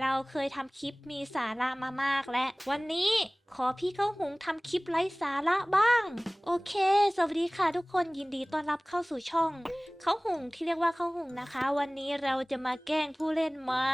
เราเคยทำคลิปมีสาระมามากและ วันนี้ขอพี่เข้าหุงทำคลิปไร้สาระบ้าง โอเค สวัสดีค่ะทุกคนยินดีต้อนรับเข้าสู่ช่อง เข้าหุงที่เรียกว่าเข้าหุงนะคะ วันนี้เราจะมาแกล้งผู้เล่นใหม่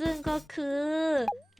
ซึ่งก็คือ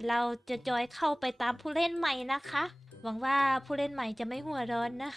เราจะจอยเข้าไปตามผู้เล่นใหม่นะคะ หวังว่าผู้เล่นใหม่จะไม่หัวร้อนนะ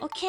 โอเค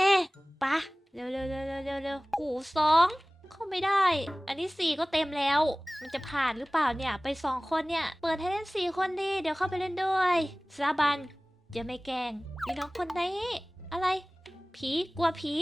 ปะเร็วเร็วเร็วเร็วเร็วเร็วหูสอง เข้าไม่ได้ อันนี้สี่ก็เต็มแล้ว มันจะผ่านหรือเปล่าเนี่ย ไปสองคนเนี่ย เปิดให้เล่นสี่คนดีเดี๋ยวเข้าไปเล่นด้วยสาบันจะไม่แกล้งมีน้องคนไหนอะไร ผีกลัวผี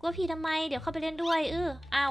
กลัวผีทำไม เดี๋ยวเข้าไปเล่นด้วย เออเอา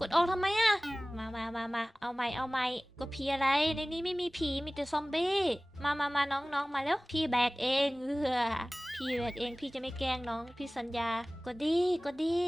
กดออกทำไมอะมามามามาเอาไม่เอาไม่กลัวผีอะไร ในนี้ไม่มีผีมีแต่ซอมบี้มามามาน้องน้องมาแล้วพี่แบกเองเออพี่แบกเองพี่จะไม่แกล้งน้องพี่สัญญากดดีกดดี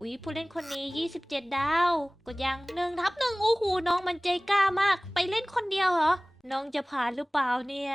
อุ๊ยผู้เล่นคนนี้ 27 ดาว กดยังหนึ่งทับหนึ่งโอ้โหน้องมันใจกล้ามาก ไปเล่นคนเดียวเหรอ น้องจะผ่านหรือเปล่าเนี่ย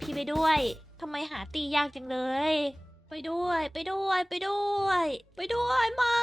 พี่ไปด้วยทำไมหาตียากจังเลย ไปด้วยไปด้วยไปด้วย ไปด้วยไม่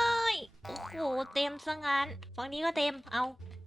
โอ้โหเต็มซะงั้นฝั่งนี้ก็เต็มเอา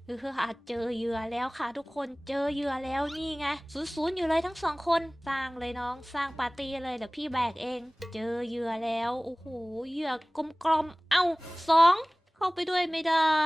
เอออาจเจอเหยื่อแล้วค่ะ ทุกคนเจอเหยื่อแล้วนี่ไงศูนย์ศูนย์อยู่เลยทั้งสองคน สร้างเลยน้องสร้างปาร์ตี้เลยเดี๋ยวพี่แบกเอง เจอเหยื่อแล้วโอ้โหเหยื่อกลมๆเอาสองเข้าไปด้วยไม่ได้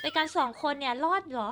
ไปกันสองคนเนี่ยรอดเหรอ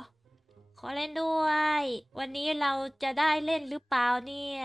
ขอเล่นด้วย วันนี้เราจะได้เล่นหรือเปล่าเนี่ย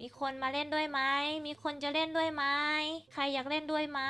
มีคนมาเล่นด้วยไหม มีคนจะเล่นด้วยไหม ใครอยากเล่นด้วยไหม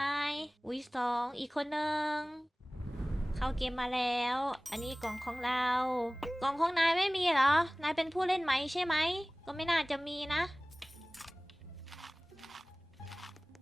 อุ้ยสอง อีกคนหนึ่ง เข้าเกมมาแล้ว อันนี้กล่องของเรา กล่องของนายไม่มีเหรอ นายเป็นผู้เล่นไหมใช่ไหม ก็ไม่น่าจะมีนะ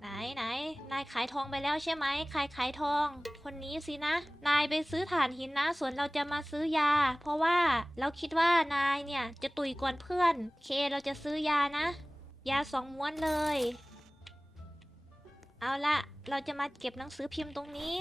ไหนไหน นายขายทองไปแล้วใช่ไหมใครขายทอง คนนี้สินะ นายไปซื้อถ่านหินนะ ส่วนเราจะมาซื้อยา เพราะว่าเราคิดว่านายเนี่ยจะตุยก่อนเพื่อน เคเราจะซื้อยานะ ยาสองม้วนเลย เอาละ เราจะมาเก็บหนังสือพิมพ์ตรงนี้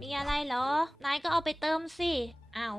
มีอะไรเหรอ นายก็เอาไปเติมสิอ้าว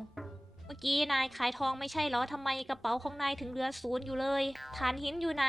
เมื่อกี้นายขายทองไม่ใช่เหรอทำไมกระเป๋าของนายถึงเหลือศูนย์อยู่เลย ฐานหินอยู่ไหน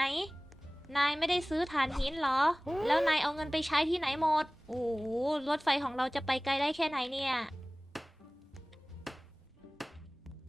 นายไม่ได้ซื้อฐานหินเหรอ แล้วนายเอาเงินไปใช้ที่ไหนหมด โอ้โหรถไฟของเราจะไปไกลได้แค่ไหนเนี่ย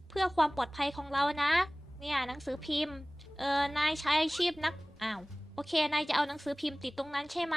เพื่อความปลอดภัยของเรานะ เนี่ยหนังสือพิมพ์ เออนายใช้อาชีพนัก อ้าว โอเค นายจะเอาหนังสือพิมพ์ติดตรงนั้นใช่ไหม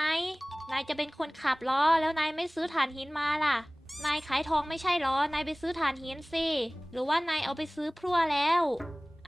นายจะเป็นคนขับล้อแล้วนายไม่ซื้อถ่านหินมาล่ะ นายขายทองไม่ใช่เหรอนายไปซื้อถ่านหินสิ หรือว่านายเอาไปซื้อพลั่วแล้ว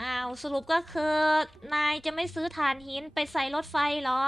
อ้าวสรุปก็คือนายจะไม่ซื้อถ่านหินไปใส่รถไฟเหรอ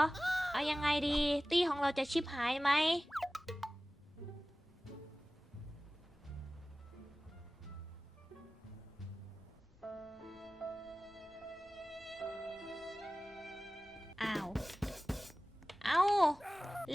เอายังไงดี ตี้ของเราจะชิบหายไหม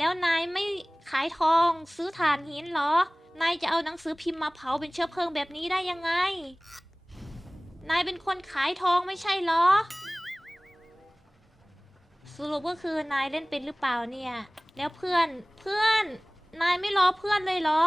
แล้วนายไม่ขายทองซื้อถ่านหินเหรอ นายจะเอาหนังสือพิมพ์มาเผาเป็นเชื้อเพลิงแบบนี้ได้ยังไง นายเป็นคนขายทองไม่ใช่เหรอ สรุปก็คือนายเล่นเป็นหรือเปล่าเนี่ย แล้วเพื่อนเพื่อน นายไม่รอเพื่อนเลยเหรอ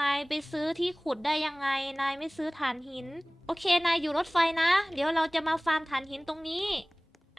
นายไปซื้อที่ขุดได้ยังไง นายไม่ซื้อถ่านหิน โอเค นายอยู่รถไฟนะ เดี๋ยวเราจะมาฟาร์มถ่านหินตรงนี้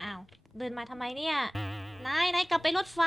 อ้าว เดินมาทำไมเนี่ย นาย นายกลับไปรถไฟ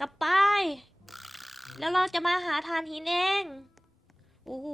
กลับไป แล้วเราจะมาหาถ่านหินเอง โอ้โห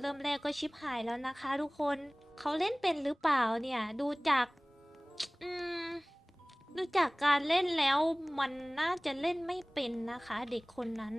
เริ่มแรกก็ชิบหายแล้วนะคะ ทุกคน เขาเล่นเป็นหรือเปล่าเนี่ย ดูจาก อืมดูจากการเล่นแล้วมันน่าจะเล่นไม่เป็นนะคะ เด็กคนนั้น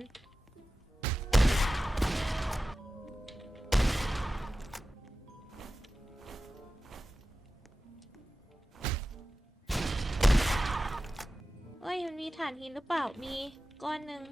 อ้ยมันมีฐานหินหรือเปล่ามีก้อนหนึ่ง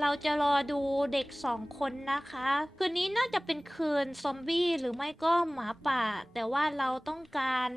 เราจะรอดูเด็กสองคนนะคะ คืนนี้น่าจะเป็นคืนซอมบี้หรือไม่ก็หมาป่า แต่ว่าเราต้องการ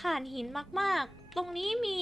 ฐานหินมากๆ ตรงนี้มี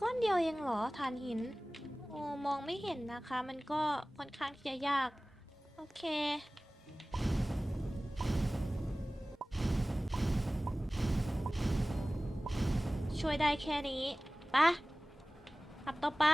ก้อนเดียวเองเหรอฐานหิน โอ้มองไม่เห็นนะคะ มันก็ค่อนข้างที่จะยาก โอเค ช่วยได้แค่นี้ปะ ขับต่อไป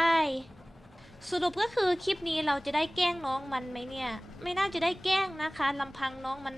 สรุปก็คือคลิปนี้เราจะได้แกล้งน้องมันไหมเนี่ย ไม่น่าจะได้แกล้งนะคะลำพังน้องมัน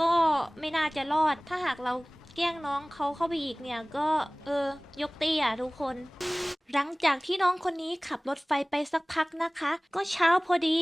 ก็ไม่น่าจะรอด ถ้าหากเราแกล้งน้องเขาเข้าไปอีกเนี่ยก็เออยกเตีอะทุกคน หลังจากที่น้องคนนี้ขับรถไฟไปสักพักนะคะ ก็เช้าพอดี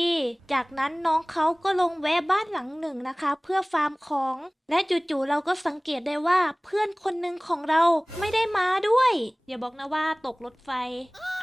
จากนั้นน้องเขาก็ลงแวะบ้านหลังหนึ่งนะคะ เพื่อฟาร์มของ และจู่ๆเราก็สังเกตได้ว่าเพื่อนคนหนึ่งของเราไม่ได้มาด้วย อย่าบอกนะว่าตกรถไฟ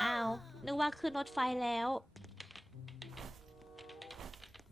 อ้าว นึกว่าขึ้นรถไฟแล้ว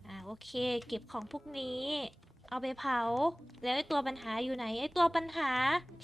อ่าโอเค เก็บของพวกนี้ เอาไปเผา แล้วไอ้ตัวปัญหาอยู่ไหน ไอ้ตัวปัญหา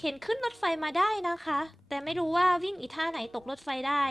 เห็นขึ้นรถไฟมาได้นะคะ แต่ไม่รู้ว่าวิ่งอีท่าไหนตกรถไฟได้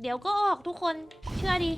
เดี๋ยวก็ออกทุกคน เชื่อดิ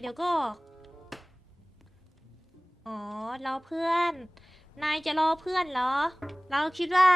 เดี๋ยวก็ออก อ๋อรอเพื่อน นายจะรอเพื่อนเหรอ เราคิดว่า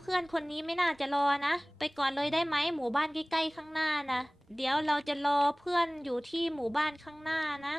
เพื่อนคนนี้ไม่น่าจะรอนะ ไปก่อนเลยได้ไหมหมู่บ้านใกล้ๆข้างหน้านะ เดี๋ยวเราจะรอเพื่อนอยู่ที่หมู่บ้านข้างหน้านะ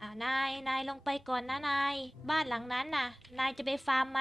อ่านาย นายลงไปก่อนนะนาย บ้านหลังนั้นน่ะ นายจะไปฟาร์มไหม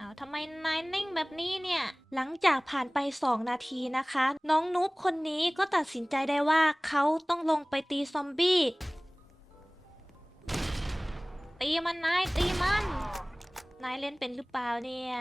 อาทำไมนายนิ่งแบบนี้เนี่ย หลังจากผ่านไป 2 นาทีนะคะ น้องนุ๊บคนนี้ก็ตัดสินใจได้ว่าเขาต้องลงไปตีซอมบี้ ตีมันนายตีมัน นายเล่นเป็นหรือเปล่าเนี่ย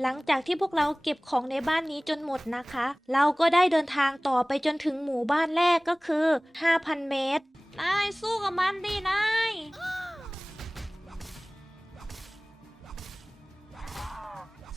หลังจากที่พวกเราเก็บของในบ้านนี้จนหมดนะคะ เราก็ได้เดินทางต่อไปจนถึงหมู่บ้านแรกก็คือ 5,000 เมตร นายสู้กับมันดินาย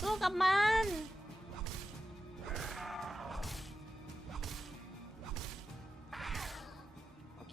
สู้กับมัน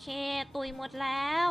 เค ตุยหมดแล้ว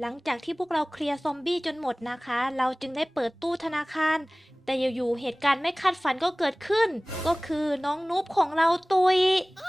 หลังจากที่พวกเราเคลียร์ซอมบี้จนหมดนะคะ เราจึงได้เปิดตู้ธนาคาร แต่อยู่ๆเหตุการณ์ไม่คาดฝันก็เกิดขึ้น ก็คือน้องนุ๊บของเราตุย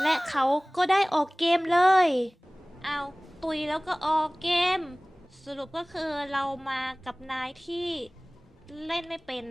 และเขาก็ได้ออกเกมเลย เอาตุยแล้วก็ออกเกม สรุปก็คือเรามากับนายที่เล่นไม่เป็น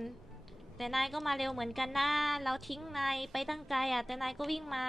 แต่นายก็มาเร็วเหมือนกันนะเราทิ้งนายไปตั้งไกลอะ แต่นายก็วิ่งมา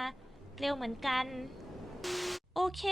เร็วเหมือนกัน โอเค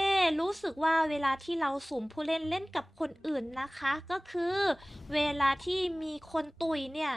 รู้สึกว่าเวลาที่เราสุ่มผู้เล่นเล่นกับคนอื่นนะคะ ก็คือเวลาที่มีคนตุยเนี่ย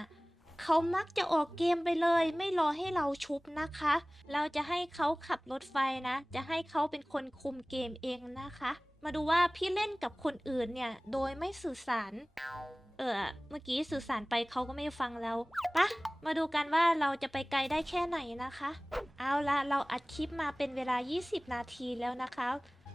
เขามักจะออกเกมไปเลย ไม่รอให้เราชุบนะคะ เราจะให้เขาขับรถไฟนะ จะให้เขาเป็นคนคุมเกมเองนะคะ มาดูว่าพี่เล่นกับคนอื่นเนี่ย โดยไม่สื่อสาร เออเมื่อกี้สื่อสารไปเขาก็ไม่ฟังเราปะมาดูกันว่าเราจะไปไกลได้แค่ไหนนะคะ เอาละเราอัดคลิปมาเป็นเวลา 20 นาทีแล้วนะคะ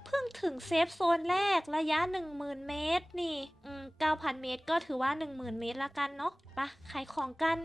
เพิ่งถึงเซฟโซนแรกระยะ 10,000 เมตร นี่ อืม 9,000 เมตรก็ถือว่า 10,000 เมตรละกันเนาะปะขายของกัน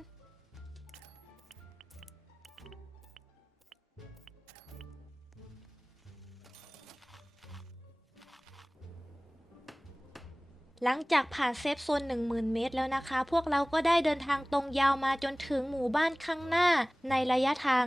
หลังจากผ่านเซฟโซน 10,000 เมตรแล้วนะคะ พวกเราก็ได้เดินทางตรงยาวมาจนถึงหมู่บ้านข้างหน้า ในระยะทาง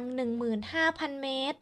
15,000 เมตร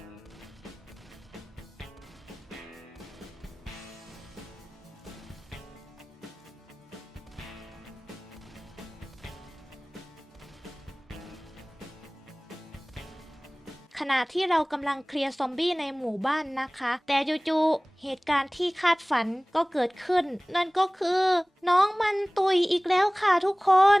ณะที่เรากำลังเคลียร์ซอมบี้ในหมู่บ้านนะคะ แต่จู่ๆเหตุการณ์ที่คาดฝันก็เกิดขึ้น นั่นก็คือ น้องมันตุยอีกแล้วค่ะทุกคน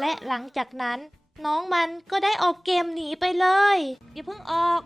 และหลังจากนั้น น้องมันก็ได้ออกเกมหนีไปเลยอย่าเพิ่งออก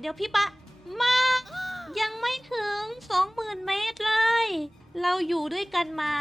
เดี๋ยวพี่ปะมายังไม่ถึง 20,000 เมตรเลย เราอยู่ด้วยกันมา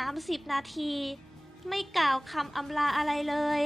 30 นาที ไม่กล่าวคำอำลาอะไรเลย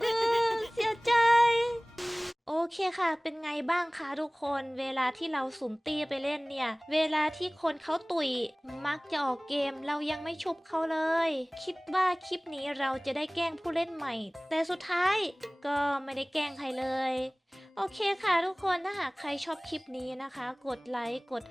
เออเสียใจ โอเคค่ะ เป็นไงบ้างคะทุกคน เวลาที่เราสุ่มตีไปเล่นเนี่ย เวลาที่คนเขาตุยมักจะออกเกมเรายังไม่ชุบเขาเลย คิดว่าคลิปนี้เราจะได้แกล้งผู้เล่นใหม่ แต่สุดท้ายก็ไม่ได้แกล้งใครเลย โอเคค่ะทุกคน ถ้าหากใครชอบคลิปนี้นะคะ กดไลค์ กด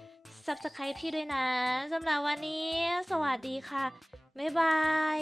subscribe พี่ด้วยนะสำหรับวันนี้ สวัสดีค่ะ บ๊ายบาย